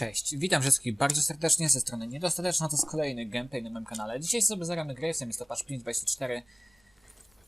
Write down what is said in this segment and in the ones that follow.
Cześć, witam wszystkich bardzo serdecznie ze strony Niedostateczna, to jest kolejny gameplay na moim kanale. Dzisiaj sobie zagramy Gravesem, jest to patch 5.24.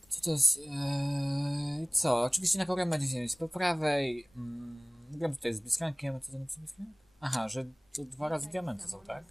Co to jest? Eee, co? Oczywiście na program będzie się po prawej. Mm, gram tutaj z Blitzcrankiem, co to jest Blitzcrank? Aha, że tu dwa razy diamenty są, tak?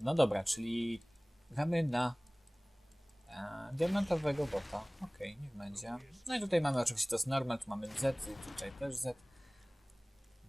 No dobra, czyli gramy na e, diamentowego bota. Okej, niech będzie. No i tutaj mamy oczywiście to jest normal, tu mamy Z i tutaj też Z.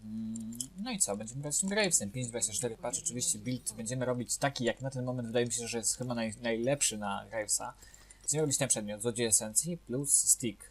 Mm, No i co, będziemy grać tym Gravesem, 5.24 patch, oczywiście build będziemy robić taki, jak na ten moment wydaje mi się, że jest chyba naj, najlepszy na Gravesa. Będziemy robić ten przedmiot, Złodziej Esencji plus stick.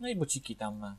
No i buciki tam, mm,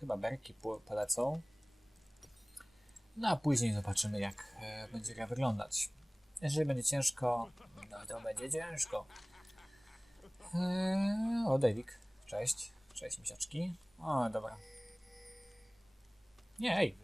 chyba berki po- polecą. No a później zobaczymy, jak e, będzie gra wyglądać. Jeżeli będzie ciężko, no to będzie ciężko. Eee, o, Davik, cześć. Cześć, misiaczki. O, dobra. Nie, ej.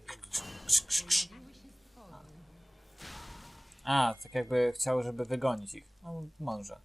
A, tak jakby chciał, żeby wygonić ich. No, mądrze.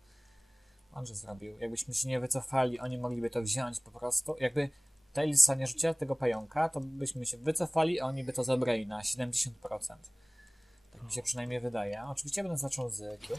Mądrze zrobił. Jakbyśmy się nie wycofali, oni mogliby to wziąć po prostu. Jakby Tailsa nie rzuciła tego pająka, to byśmy się wycofali, a oni by to zabrali na 70%. Tak mi się przynajmniej wydaje. Oczywiście będę zaczął z Q.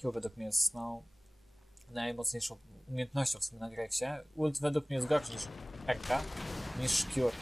Q według mnie jest, no, najmocniejszą umiejętnością w sumie na. Ult według mnie jest gorszy niż Ekka, niż Cure.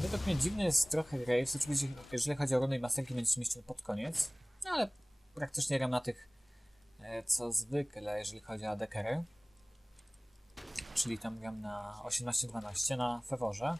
Według mnie dziwny jest trochę Graves. Oczywiście, jeżeli chodzi o runy i masterki, będziecie mieć pod koniec. No ale praktycznie gram na tych, e, co zwykle, jeżeli chodzi o ADKery. Czyli tam gram na 18-12 na Feworze.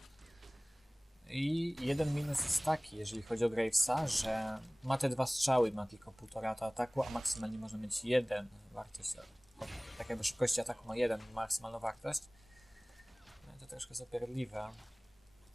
I jeden minus jest taki, jeżeli chodzi o Gravesa, że ma te dwa strzały, ma tylko półtora ataku, a maksymalnie może mieć jeden wartość. Tak jakby szybkości ataku ma jeden maksymalną wartość. No to troszkę zapierdliwe.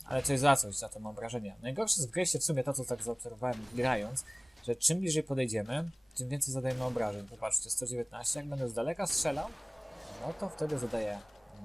Ale coś za coś, za to mam wrażenie. Najgorsze z Gravesie w sumie to, co tak zaobserwowałem grając, że czym bliżej podejdziemy, tym więcej zadajemy obrażeń. Popatrzcie, 119, jak będę z daleka strzelał, no to wtedy zadaję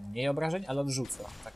mniej obrażeń, ale odrzucę. Tak,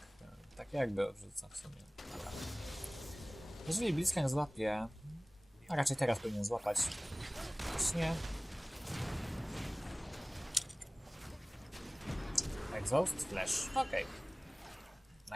tak jakby odrzucę w sumie. Dobra. Jeżeli Blitzcrank złapie, a raczej teraz powinien złapać, właśnie Exhaust, Flash, okej.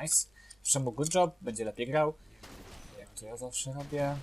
Nice. Przemu good job, będzie lepiej grał. Jak to ja zawsze robię.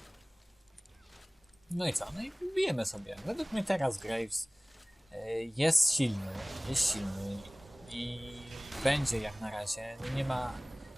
No i co? No i bijemy sobie. Według mnie teraz Graves e, jest silny, jest silny i będzie jak na razie. Nie ma.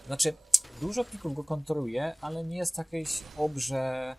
Znaczy, dużo pików go kontruje, ale nie jest jakiejś obrze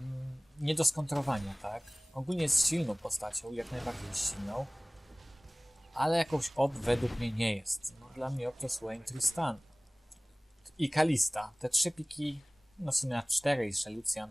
mm, nie do skontrowania, tak? Ogólnie jest silną postacią, jak najbardziej silną, ale jakąś ob według mnie nie jest. No, dla mnie ob to Wayne Tristan i Kalista. Te trzy piki, no w sumie na cztery jeszcze Lucian.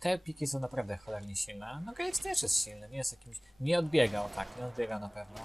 Te piki są naprawdę cholernie silne. No Graves też jest silny, nie jest jakimś... Nie odbiegał, tak, nie odbiega na pewno.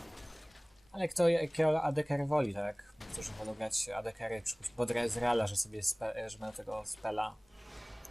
Ale kto jakiego ADKR woli, tak? Niektórzy wolą grać ADKR pod Ezreala, że sobie spe, że mają tego spela.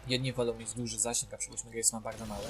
Jedni wolą mieć duży zasięg, a przypuśćmy Graves ma bardzo mały.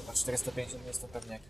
Chyba 450 jest to pewnie jak...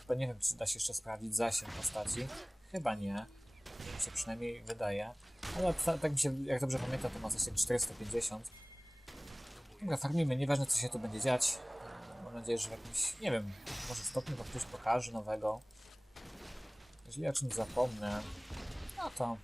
Chyba nie wiem, czy da się jeszcze sprawdzić zasięg postaci. Chyba nie. Tak mi się przynajmniej wydaje. Ale ta, tak mi się, jak dobrze pamiętam, to ma zasięg 450. Dobra, farmimy, nieważne co się tu będzie dziać. Mam nadzieję, że w jakimś, nie wiem, może stopniu wam ktoś pokaże nowego. Jeżeli o czymś zapomnę, no to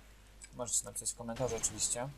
możecie napisać w komentarzu oczywiście.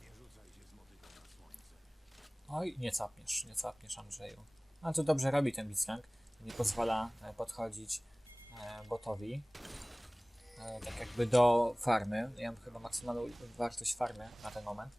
Oj, nie capniesz, nie capniesz Andrzeju. A to dobrze robi ten Blitzcrank. Nie pozwala e, podchodzić e, botowi. E, tak jakby do farmy. Ja mam chyba maksymalną wartość farmy na ten moment.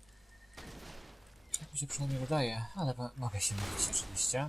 Tak mi się przynajmniej wydaje, ale mo- mogę się mylić oczywiście.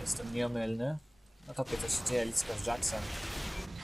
Jestem nieomylny. Na topie to się dzieje, Licka z Jackson.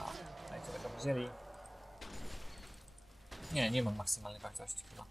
A, no i tyle go wzięli. Nie, nie mam maksymalnej wartości chyba.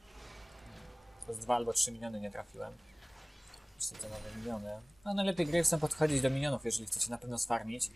To z 2 albo 3 miniony nie trafiłem. Jeszcze te nowe miniony. No najlepiej Gravesem podchodzić do minionów, jeżeli chcecie na pewno sfarmić.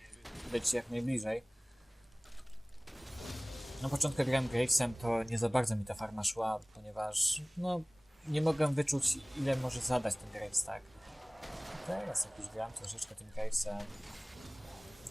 Być jak najbliżej. Na początku grałem Gravesem, to nie za bardzo mi ta farma szła, ponieważ no nie mogłem wyczuć ile może zadać ten Graves, tak? Teraz jak już gram troszeczkę tym Gravesem,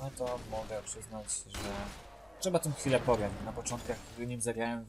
no to mogę przyznać, że trzeba tym chwilę pograć. Na początku jak nim zagrałem,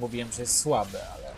mówiłem, że jest słaby, ale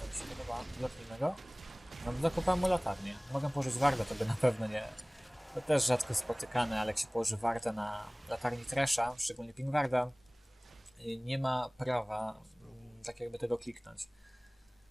to mi się podoba. Bloknijmy go. No zakopałem mu latarnię. Mogę położyć wardę, to by na pewno nie... To też rzadko spotykane, ale jak się położy wartę na latarni Tresha, szczególnie Pingwarda, y, nie ma prawa mm, tak jakby tego kliknąć.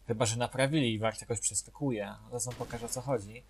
Chyba, że naprawili i Wart jakoś przeskakuje. Zaraz wam pokażę o co chodzi.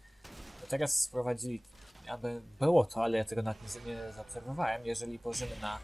Teraz sprowadzili, aby było to, ale ja tego nawet nie, nie zaobserwowałem. Jeżeli położymy na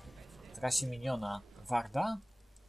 trasie miniona Warda,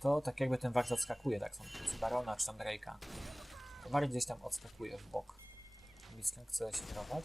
to tak jakby ten Ward odskakuje, tak są Barona czy tam Drake'a. Ward gdzieś tam odskakuje w bok. Blitzcrank chce się kierować.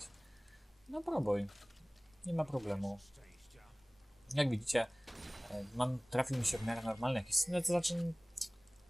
No próbuj. Nie ma problemu. Jak widzicie, e, mam, trafił mi się w miarę normalny jakiś, no to znaczy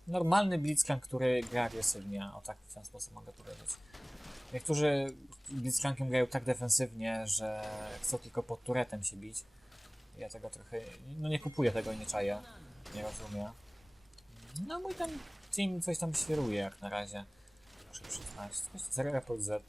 normalny Blitzcrank, który gra agresywnie, o tak w ten sposób mogę powiedzieć. Niektórzy Blitzcrankiem grają tak defensywnie, że chcą tylko pod turetem się bić. Ja tego trochę, no nie kupuję tego i nie czaję, nie rozumiem. No mój tam team coś tam świeruje jak na razie, muszę przyznać. Coś 0 raport Z.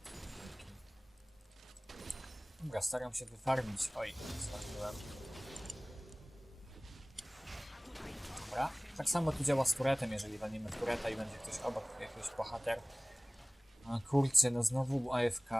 Dobra, staram się wyfarmić. Oj, zważyłem. Dobra. Tak samo tu działa z turetem, jeżeli walniemy w tureta i będzie ktoś obok, jakiś bohater. A kurczę, no znowu AFK.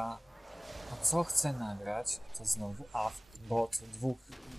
A co chcę nagrać? To znowu AF, bot, dwóch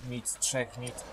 mit, trzech mit.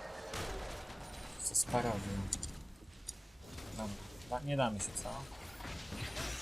Co sparowił. Dobra, nie damy się, co?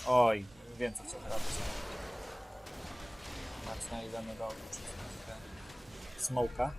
Oj, wiem co chcę robić. Marcina i damy go Smoka.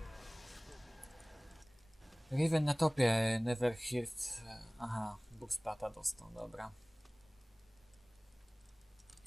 Riven na topie, Never Heard. Aha, Bugsplata dostał, dobra.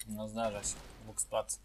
No zdarza się, Bugsplat.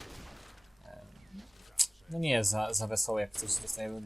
No nie jest za, za wesoło, jak ktoś dostaje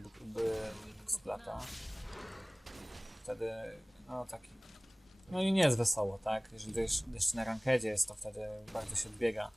Bugsplata. Wtedy, no taki. No i nie jest wesoło, tak? Jeżeli jeszcze na rankedzie jest, to wtedy bardzo się odbiega.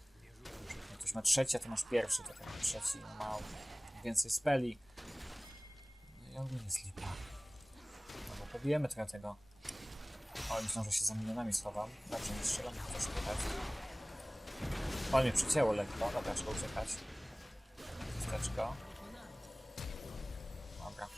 Ktoś ma trzecie, to masz pierwszy, to ten trzeci ma więcej speli. No i ogólnie jest lipa. Dobra, pobijemy trochę tego. O, myślę, że się za milionami schowam. Dobrze, nie strzelam, chociaż uciekać. O, mnie przycięło lekko. Dobra, trzeba uciekać. Chusteczko. Dobra.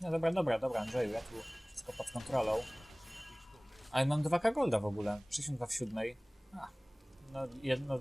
No dobra, dobra, dobra, Andrzeju, ja tu wszystko pod kontrolą. Ale mam 2k golda w ogóle. 62 w siódmej. A, no jedno...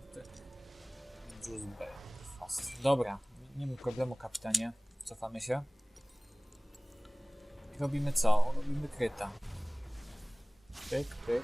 Dobra, nie ma problemu, kapitanie. Cofamy się. Robimy co? Robimy kryta. Pyk, pyk.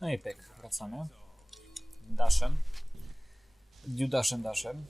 No i pyk. Wracamy. Daszem. Judaszem, daszem.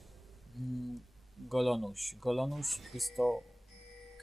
Mm, Golonuś. Golonuś Christo...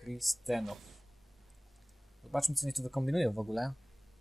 Kristenow. Zobaczmy, co oni tu wykombinują w ogóle.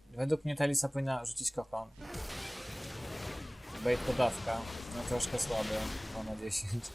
Według mnie ta Elisa powinna rzucić kokon. Bait podawka. No troszkę słaby. 2 na 10.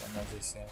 2 na 10.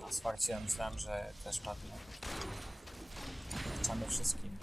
Na swarcie myślałem, że też padnie. Chciamy wszystkim.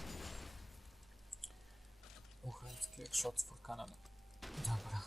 Uchręcki jak shot for cannon. Dobra.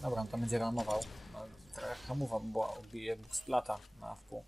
Dobra, on tam będzie ramował. No, trochę hamowa była, ubije splata na wpół.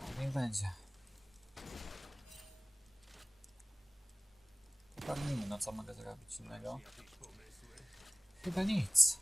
No, niech będzie. No co mogę zrobić innego? Chyba nic.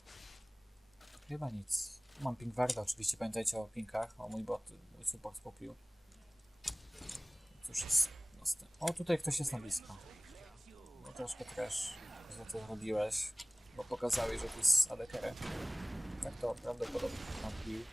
Chyba nic. Mam ping warda, oczywiście pamiętajcie o pingach. O mój bot, mój support kupił. Cóż jest następny. O, tutaj ktoś jest na blisko. No troszkę trash, że to zrobiłeś, bo pokazałeś, że tu jest adekerem. Tak to prawdopodobnie tam bił.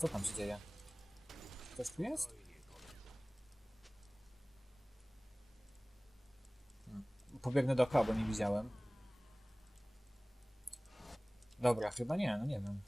Co tam się dzieje? Ktoś tu jest? Pobiegnę dookoła, bo nie widziałem. Dobra, chyba nie, no nie wiem.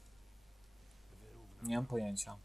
Nie mam pojęcia.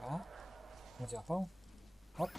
Dobra. Zadziałał? Hop.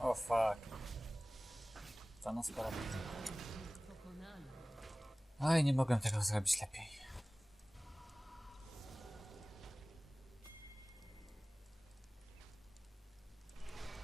O fuck. Thanos porobił. Aj, nie mogłem tego zrobić lepiej.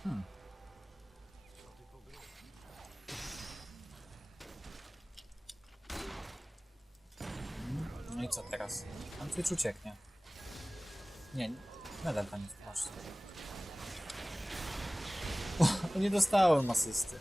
Hmm. No i co teraz? Tam Twitch ucieknie. Nie, nadal tam jest. O, nie dostałem asysty.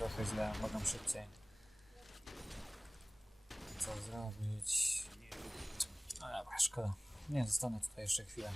Trochę źle, mogę szybciej. Co zrobić? No dobra, szkoda. Nie, zostanę tutaj jeszcze chwilę.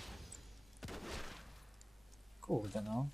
Kurde no.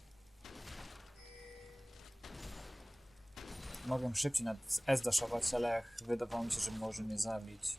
Mogłem szybciej na S daszować, ale wydawało mi się, że może mnie zabić.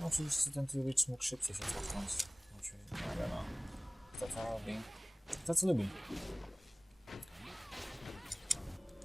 No, oczywiście ten Twitch mógł szybciej się cofnąć. Oczywiście, ale no. Kto co robi? Kto co lubi?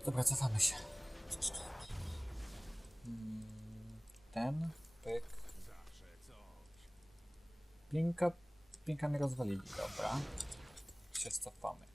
Dobra, cofamy się. Ten, pyk. Pinka, pinka mnie rozwalili, dobra. Się cofamy.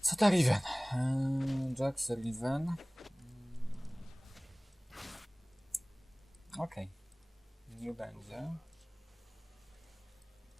Co ta Riven? Eee, Jax, Riven. Okej. Nie będzie.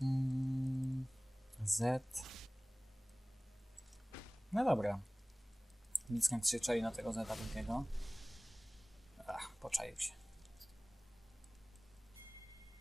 Mm, Z. No dobra. Blitzcrank się czai na tego Zeta drugiego. Ach, poczaił się.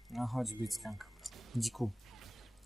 No chodź Blitzcrank. Dziku.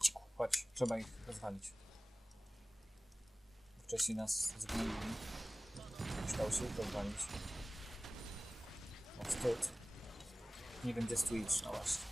Dziku, chodź. Trzeba ich rozwalić. Wcześniej nas zgnęli. Udało się ich rozwalić. O, wstyd. Nie wiem gdzie Twitch, no właśnie.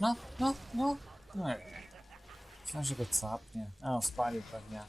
No, no, no. No. Myślałem, że go capnie. A, spalił pewnie.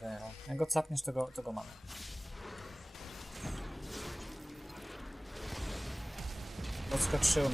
Cedera. Jak go capniesz, to go, to go mamy.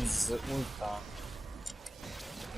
Mi z ulta.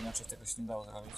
Inaczej tego się nie dało zrobić.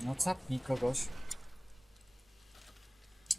No capnij kogoś.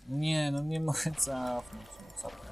Nie, no nie mogę cofnąć. No, capnę.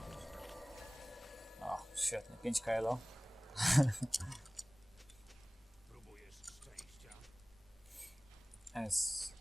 O, świetnie. 5 KLO. S.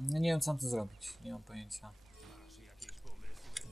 No nie wiem co mam tu zrobić, nie mam pojęcia.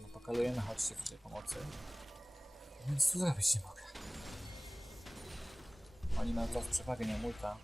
No pokalujemy, chodźcie tutaj pomocy. Nic tu zrobić nie mogę. Oni mają teraz przewagę, nie multa.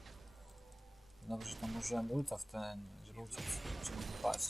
Dobrze, że tam użyłem ulta w ten, żeby uciec, żeby nie paść.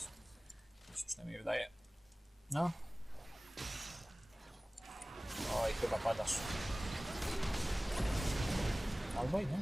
Mi się przynajmniej wydaje. No. Oj, chyba padasz. Albo i nie.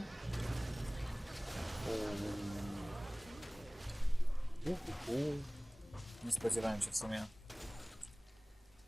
Nie spodziewałem się w sumie.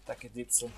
Takie dipsy.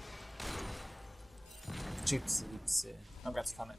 Chipsy, dipsy. Dobra, cofamy.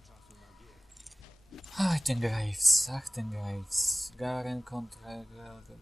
Ach, ten Graves, ach, ten Graves. Garen kontra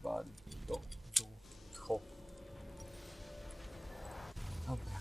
Bad. Do, do, tcho. Dobra.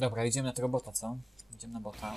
Dobra, idziemy na tego bota, co? Idziemy na bota.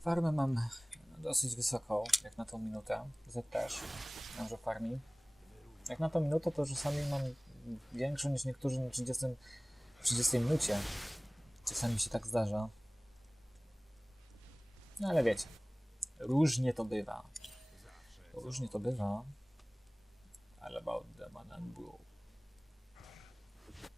Farmę mam dosyć wysoką, jak na tą minutę. Z też. Może farmi. Jak na tą minutę, to czasami mam większą niż niektórzy na 30, 30 minucie. Czasami się tak zdarza. No ale wiecie. Różnie to bywa. Różnie to bywa. All about the man and blue.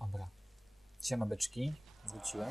Dobra. Siema byczki. Wróciłem.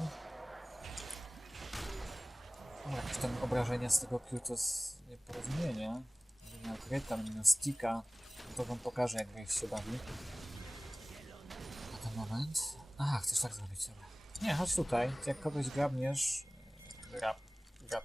No, jakieś tam obrażenia z tego Q to jest nieporozumienie. Będę miał kryta, miał sticka. To wam pokażę jak się bawi. Na ten moment. Aha, chcesz tak zrobić, dobra. Nie, chodź tutaj. Jak kogoś grabniesz... yy, Grab. Grab.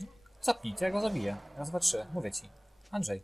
No, Zapnij, ja go zabiję. Raz, dwa, trzy. Mówię ci. Andrzej.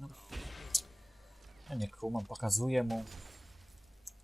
No. Ja nie kumam, pokazuję mu.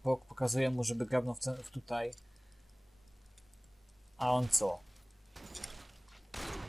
Pok- Pokazuję mu, żeby grabnął w, w tutaj. A on co?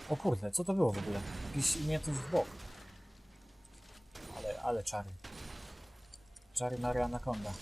O kurde, co to było w ogóle? Jakiś tu w bok. Ale, ale czary. Czary Mary Anaconda.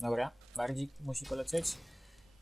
Dobra, Bardzik musi polecieć.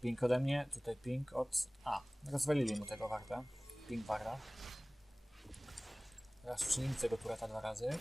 Ping ode mnie, tutaj ping od... A, rozwalili mu tego warta. Ping warta. Teraz wczynimy tego tureta dwa razy.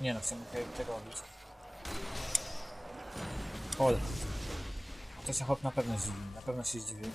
Nie no, te- tego robić. Ol. To się hop na pewno zdziwi. Na pewno się zdziwi.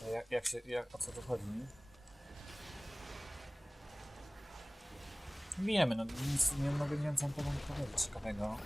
Że jak, jak się, jak, o co tu chodzi. Wiemy, no nic nie mogę, nie wiem co mam tobą powiedzieć ciekawego.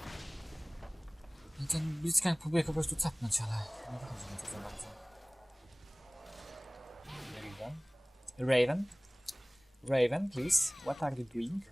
No ten Blitzcrank próbuje kogoś tu capnąć, ale nie wychodzi mi to za bardzo. Raven. Raven? Raven, please. What are you doing?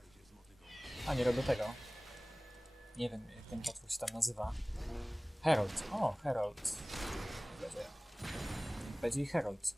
A, nie robię tego. Nie wiem, jak ten potwór się tam nazywa. Herald. O, Herald. Będzie, będzie i Herald.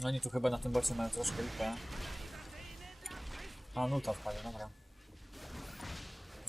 No Oni tu chyba na tym bocie mają troszkę lipę. A, nuta wpadła, dobra.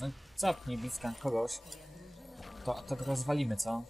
No zapnij bliska kogoś. To, to rozwalimy, co?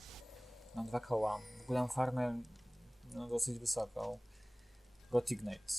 Mam dwa koła. W ogóle farmę no, dosyć wysoką. Got Ignite.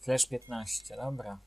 Flash 15, dobra.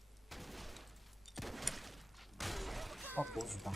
O kurwa.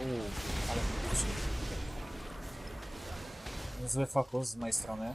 Uuu, ale faktycznie. Zły fokus z mojej strony.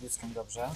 Blitzcrank dobrze.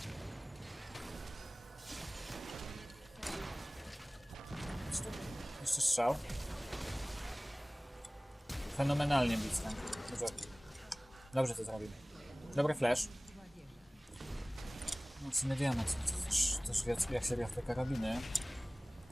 Jeszcze, jeszcze strzał. Fenomenalnie Blitzcrank. Dobrze. Dobrze to zrobił. Dobry flash. No w sumie wiemy, co, co, też, też jak się gra w te karabiny.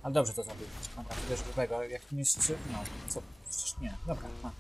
Ale dobrze to zrobił. Dobra, to wiesz grubego, jak niszczy... No, co? Przecież nie. Dobra, ma.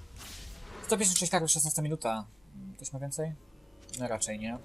156 karły, 16 minuta. Ktoś ma więcej? No raczej nie.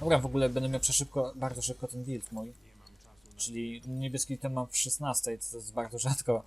Dobra, w ogóle będę miał przeszybko, bardzo szybko ten build mój. Czyli niebieski ten mam w 16, co jest bardzo rzadko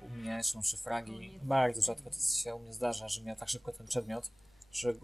u mnie, zresztą szyfragi. Bardzo rzadko to się u mnie zdarza, że miał tak szybko ten przedmiot. Że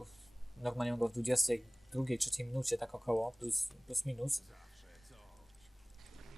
mam go w 22, 3 minucie, tak około, plus, plus minus.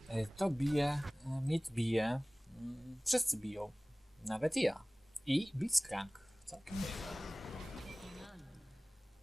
E, To bije, e, mit bije, mm, wszyscy biją, nawet ja. I Blitzcrank, całkiem nie.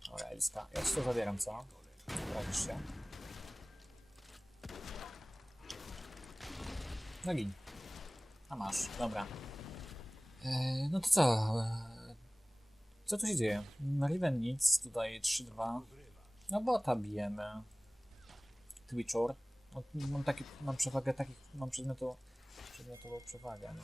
Dobra, Eliska, ja ci to zabieram, co? Radzisz się. No gin. A masz, dobra. E, no to co? Co tu się dzieje? Riven nic, tutaj 3-2. No bota bijemy. Twitchor. No, mam, taki, mam przewagę takich, mam przedmiotu, przedmiotową przewagę. No.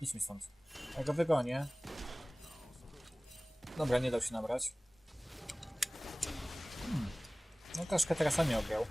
Idź mi stąd. Ja go wygonię. Dobra, nie dał się nabrać. Hmm. No troszkę teraz nie ograł.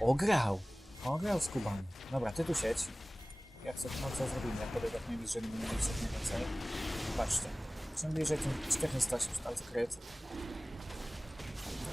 Ograł! Ograł z Kubami. Dobra, ty tu siedź. Jak co, no co zrobimy? Jak podejdę jak najbliżej, będę mieli jak najwięcej. Patrzcie. Czym bliżej, tym 400 ale kryt.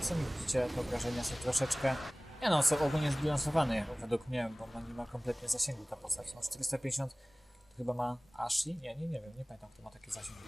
Sami widzicie, te obrażenia są troszeczkę... Nie no, są ogólnie zbilansowane według mnie, bo ma, nie ma kompletnie zasięgu ta postać. No 450 to chyba ma Ashley? Nie, nie, nie wiem, nie pamiętam kto ma takie zasięgi.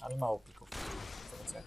Ale mało co jak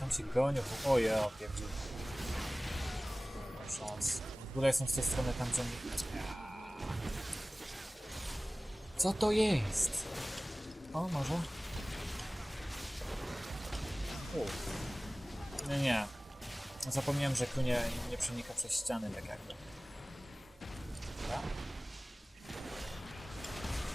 Tam się gonią, o ja, pierdził. Szans. W ogóle jestem z tej strony tam, gdzie... Co to jest? O, może? U. Nie, nie. Zapomniałem, że tu nie, nie przenika przez ściany, tak jakby.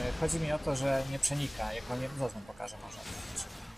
E, Chodzi mi o to, że nie przenika. Jak nie... Zaraz pokażę może.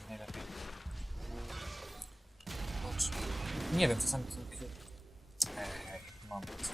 Najlepiej. Nie wiem, czasami to... Ej, moment.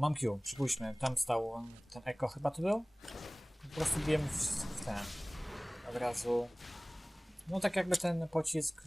Mam Q, przypuśćmy, tam stał ten Eko chyba to był? Po prostu bijemy w, w ten. Od razu. No tak jakby ten pocisk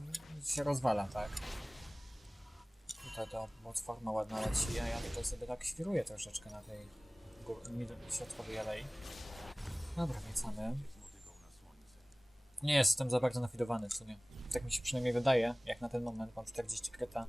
się rozwala, tak? Tutaj to platforma ładna leci, a ja tutaj sobie tak świruję troszeczkę na tej gór- środkowej alei. Dobra, wracamy. Nie jestem za bardzo nafidowany w sumie. Tak mi się przynajmniej wydaje, jak na ten moment mam 40 kryta.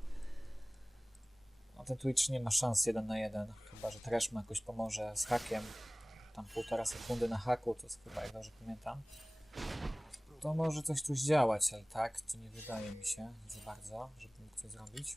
No ten Twitch nie ma szans 1 na 1, chyba że Trash mu jakoś pomoże z hakiem. Tam półtora sekundy na haku, to jest chyba, jak dobrze pamiętam. To może coś tu zdziałać, ale tak, to nie wydaje mi się za bardzo, żeby mógł coś zrobić.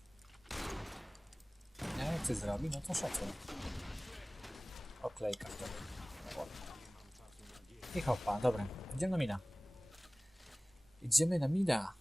Nie, jak coś zrobi, no to szacun. Oklejka wtedy. I hopa, dobra, idziemy na mina. Idziemy na mida.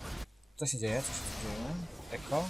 Co się dzieje? Co się dzieje? Eko?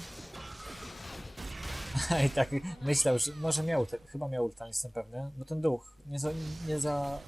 I tak myślał, że może miał, ulta, chyba miał ulta, jestem pewny, bo ten duch, nie za, nie za,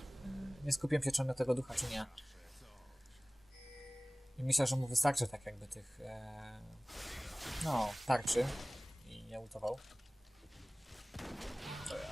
nie skupiłem się czy on tego ducha, czy nie. I myślał, że mu wystarczy tak jakby tych, e, no, tarczy i nie ultował. To ja.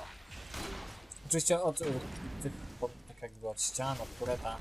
Oczywiście od y, tych, tak jakby od ścian, od tureta,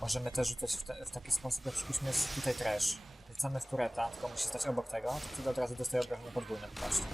możemy też rzucać w, te, w taki sposób, jak przypuśćmy tutaj trash. Rzucamy w tureta, tylko musi stać obok tego, to wtedy od razu dostaje obrażenia podwójne, patrzcie.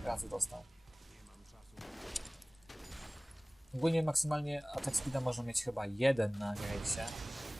Od razu dostał. Ogólnie maksymalnie atak speeda można mieć chyba jeden na gradesie.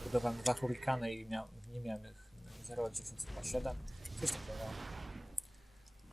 budowałem dwa hurikany i miał, nie miałem ich 0,927. Coś takiego.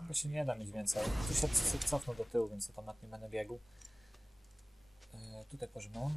Bo się nie da mieć więcej. Tu się cofnął do tyłu, więc ja nie będę biegł. E, tutaj pożymą.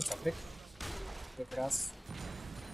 Co, pyk. Pyk raz.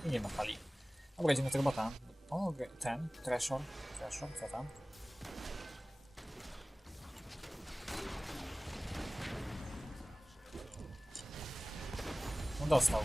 I nie ma fali. Dobra, idziemy tego bota. O, ten, Trashor. Trashor, co tam? No dostał.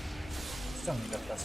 Ściągnij go teraz.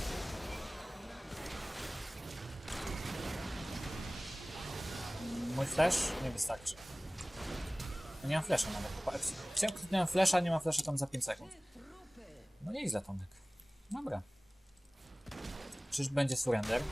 Mój flash nie wystarczy. No nie mam flasha nawet. Chciałem kliknąłem flasha, nie ma flasha tam za 5 sekund. No nieźle Tomek. Dobra. Czyż będzie surrender?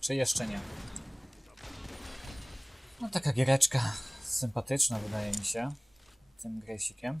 Czy jeszcze nie? No taka giereczka sympatyczna wydaje mi się. Tym grejsikiem.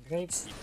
Gravesik.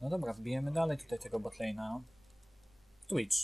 No dobra, wbijemy dalej tutaj tego botlane'a. Twitch.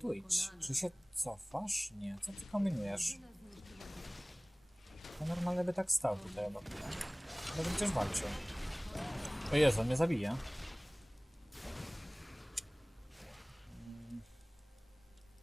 Twitch. Czy się cofasz? Nie. Co ty kombinujesz? To normalnie by tak stał tutaj obok mnie. Ja bym też walczył. O Jezu, mnie zabije. Mm.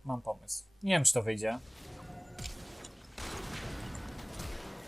Mam pomysł. Nie wiem, czy to wyjdzie.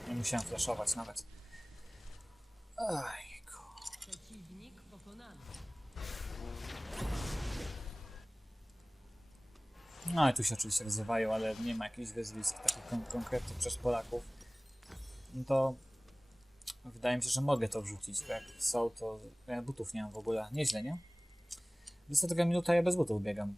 Nie musiałem flashować nawet. Ajku. Przeciwnik pokonany. No i tu się oczywiście wyzywają, ale nie ma jakichś wyzwisk takich kon konkretnych przez Polaków. No to wydaje mi się, że mogę to wrzucić. Jak są, to ja butów nie mam w ogóle. Nieźle, nie? 22 minuta ja bez butów biegam.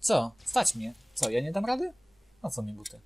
Co? Stać mnie. Co, ja nie dam rady? No co mi buty?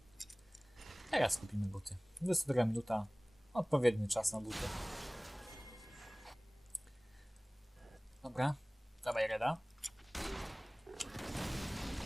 Teraz kupimy buty. 22 minuta. Odpowiedni czas na buty. Dobra. Dawaj Reda.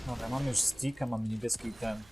Dobra, mam już sticka, mam niebieski ten.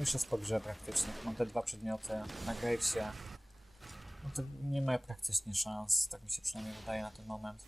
Już jest po grze praktycznie. Mam te dwa przedmioty na Gravesie. No to nie ma praktycznie szans, tak mi się przynajmniej wydaje na ten moment.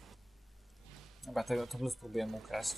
Dobra, tego to plus próbujemy ukraść.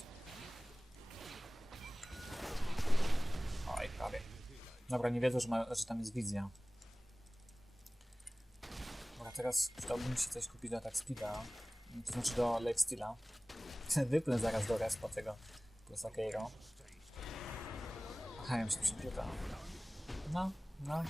Oj, prawie. Dobra, nie wiedzą, że, ma, że tam jest wizja. Dobra, teraz mi się coś kupić do attack speeda. To znaczy do life steala. Wypnę zaraz do respa tego plus Akeiro. Aha, ja się przypiuta. No, no.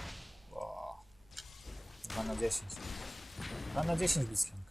O. 2 na 10. 2 na 10 Blitzcrank.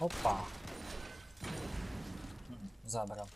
Opa. Hmm, Zabrał.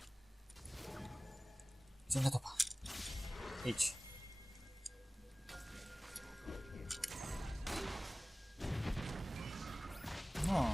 Idziemy na topa. Idź. No.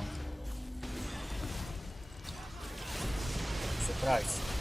Surprise.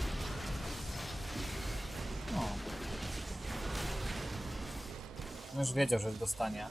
Już wiedział, że dostanie.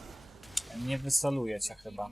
Nie wysoluje cię chyba.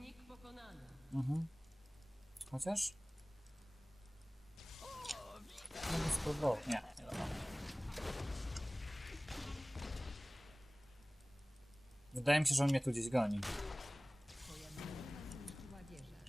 Mhm. Chociaż? Mogę spróbować. Nie, nie dobra. Wydaje mi się, że on mnie tu gdzieś goni.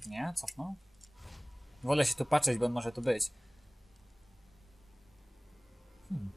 Nie? Cofnął? Wolę się tu patrzeć, bo on może tu być. Hmm.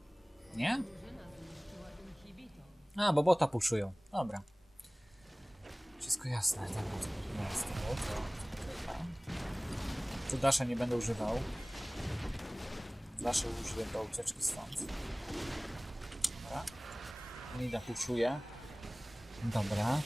Nie? A, bo bota puszują. Dobra. Wszystko jasne. Dobra, to jest to to. Tu nie będę używał. Dasha użyję do ucieczki stąd. Dobra. Nida puszuje. Dobra.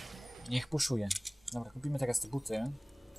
Niech puszuje. Dobra, kupimy teraz te buty.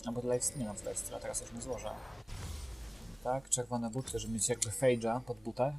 Albo dla nie mam tutaj, a teraz już nie złożę. Tak, czerwone buty, żeby mieć jakby fejdża pod butach.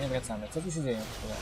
Nie wracamy. Co tu się dzieje w ogóle?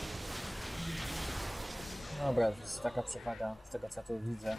Dobra, to jest taka przewaga z tego co tu widzę.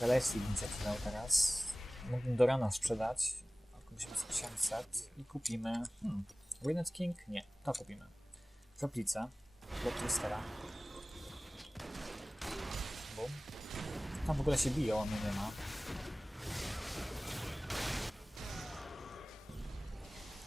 Galaxy bym się przydał teraz. Mógłbym do rana sprzedać. Musimy z 800 i kupimy. Hmm. Winnet King? Nie, to kupimy. Kroplicę. Plot Twistera. Bum. Tam w ogóle się biją, a mnie nie ma.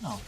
No.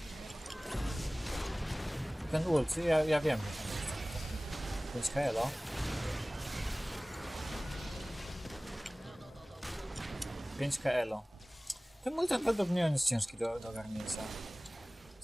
Ten ult, ja, ja wiem, że 5 Elo. Pięć Elo. Ten multi według mnie jest ciężki do, do ogarnięcia.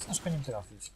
Ciężko nim trafić.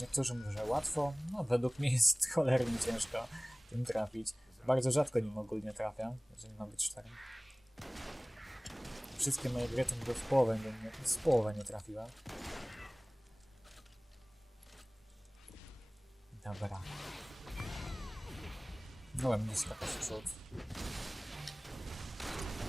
Niektórzy mówią, że łatwo. No, według mnie jest cholernie ciężko tym trafić. Bardzo rzadko nim ogólnie trafiam, jeżeli mam być szczery. Wszystkie moje gry to w połowę, nie, z połowę nie trafiłem. Dobra. Byłem skakać w przód.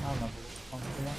A, no, bo on chyba...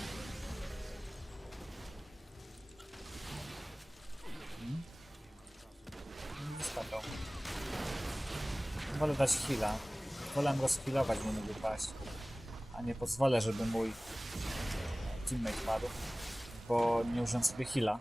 Hmm? Nie skakał. Wolę dać heal'a. Wolę rozhealować, nie mógł paść. A nie pozwolę, żeby mój teammate padł. Bo nie użyłem sobie heal'a.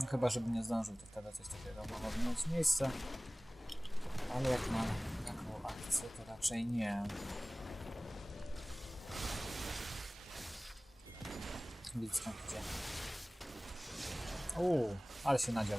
No, chyba, żeby nie zdążył, to wtedy coś takiego mogło mieć miejsce. Ale jak mam to raczej nie. Blitzcrank gdzie? Uuu, ale się nadział.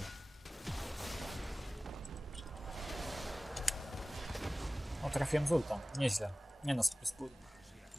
O, trafiłem z. Nieźle. Nie no, z, pół,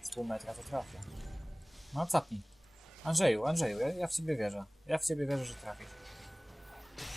z pół metra to trafię. No, capnij. Andrzeju, Andrzeju, ja, ja w ciebie wierzę. Ja w ciebie wierzę, że trafisz.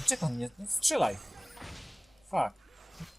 Czekaj, nie, nie strzelaj. Fuck.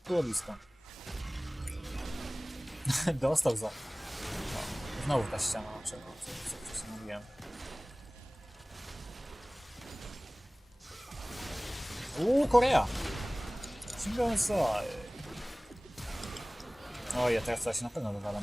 Było blisko. Dostał za. No, znowu ta ściana, czego, co, co wcześniej mówiłem. Uuu, Korea! Single side. O, ja teraz coś na pewno wywalam.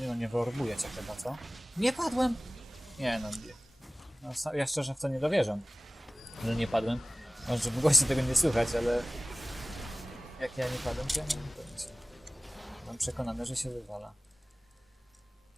Nie no, nie wyorbuję cię chyba, co? Nie padłem! Nie no, nie. no ja szczerze w to nie dowierzam, że nie padłem. Może w głosie tego nie słychać, ale... Jak ja nie padłem, to ja nie mam pojęcia. Byłem przekonany, że się wywala.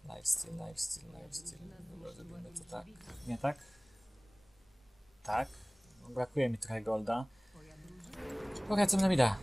Lifesteal, lifesteal, lifesteal. Dobra, zrobimy to tak. Nie tak? Tak. Brakuje mi trochę golda. Powiedzmy na mida.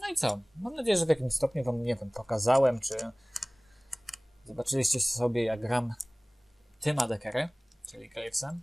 No i co? Mam nadzieję, że w jakimś stopniu wam, nie wiem, pokazałem, czy zobaczyliście sobie, jak gram tym ADKR, czyli Kalexem.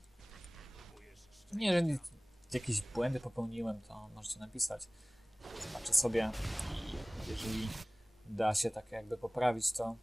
Jeżeli jakieś błędy popełniłem, to możecie napisać. Zobaczę sobie i jeżeli da się tak jakby poprawić, to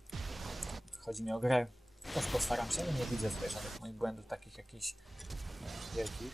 chodzi mi o grę. Też postaram się, ale nie widzę tutaj żadnych moich błędów takich jakichś e, wielkich.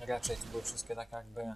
Raczej to były wszystkie tak jakby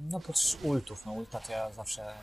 no pod ultów, no ulta to ja zawsze,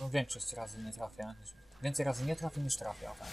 no większość razy nie trafię. Więcej razy nie trafię niż trafię, tak.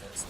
To jest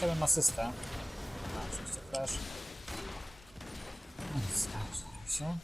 Chciałbym asystę. A, oczywiście flash. Staram się.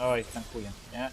Oj, tankuję, nie?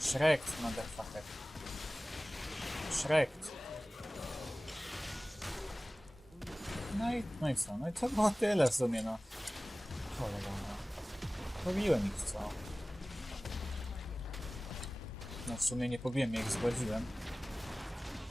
Shrek, motherfucker. Shrek. No i, no i co? No i to było tyle w sumie, no. Cholera, no. Pobiłem ich, co? No w sumie nie pobiłem, ja ich zgładziłem.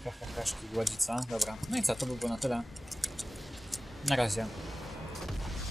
Kachakaszki, gładzica. Dobra. No i co? To by było na tyle. Na razie.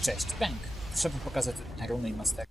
Cześć, bang! Trzeba pokazać runy i master.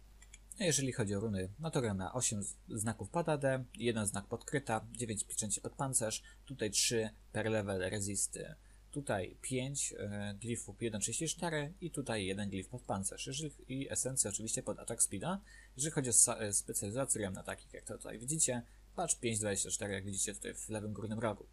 A jeżeli chodzi o runy, no to gramy 8 z- znaków pod AD, 1 znak podkryta, 9 pieczęci pod pancerz, tutaj 3 per level resisty, tutaj 5 e, glifów 1.34 i tutaj 1 glif pod pancerz jeżeli, i esencję oczywiście pod attack speeda. Jeżeli chodzi o e, specjalizację, na takich jak to tutaj widzicie, patch 5.24 jak widzicie tutaj w lewym górnym rogu.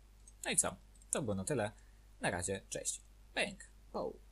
No i co? To było na tyle. Na razie, cześć. Bang! Poł.